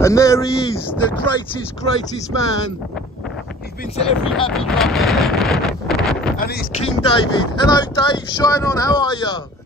And there he is, the greatest, greatest man. He's been to every happy club And it's King David. Hello, Dave. Shine on. How are you?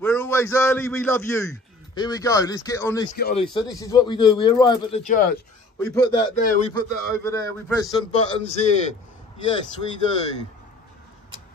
We're always early. We love you. Here we go. Let's get on this, get on this. So this is what we do. We arrive at the church. We put that there. We put that over there. We press some buttons here. Yes, we do.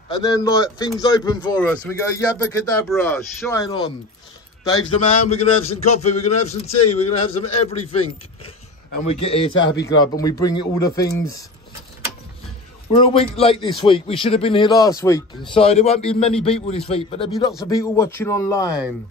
And then like things open for us. We go yabba cadabra. Shine on. Dave's the man. We're going to have some coffee. We're going to have some tea. We're going to have some everything. And we get here to Happy Club and we bring all the things. We're a week late this week. We should have been here last week. So there won't be many people this week, but there'll be lots of people watching online.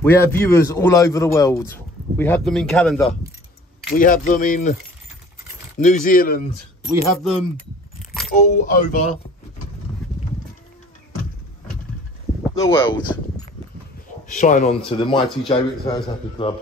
We have viewers all over the world. We have them in Canada. We have them in New Zealand. We have them all over the world shine on to the mighty Jaywick Sands Happy Club.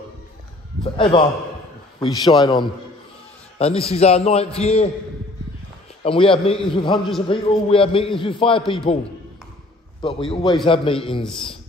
Forever we shine on. And this is our ninth year. And we have meetings with hundreds of people, we have meetings with five people. But we always have meetings.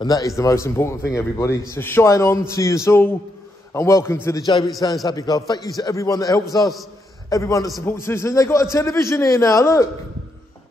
And that is the most important thing, everybody. So shine on to you all. And welcome to the Jaywick Sands Happy Club. Thank you to everyone that helps us, everyone that supports us. And they've got a television here now, look.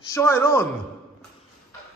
Shine on.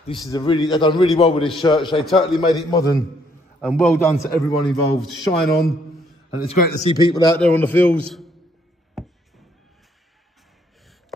This is a really, they've done really well with this church. They totally made it modern and well done to everyone involved. Shine on. And it's great to see people out there on the fields.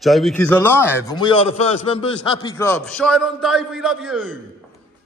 Jaywick is alive and we are the first members. Happy Club. Shine on, Dave. We love you.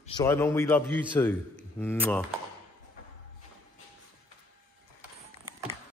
Shine on. We love you too. Mwah.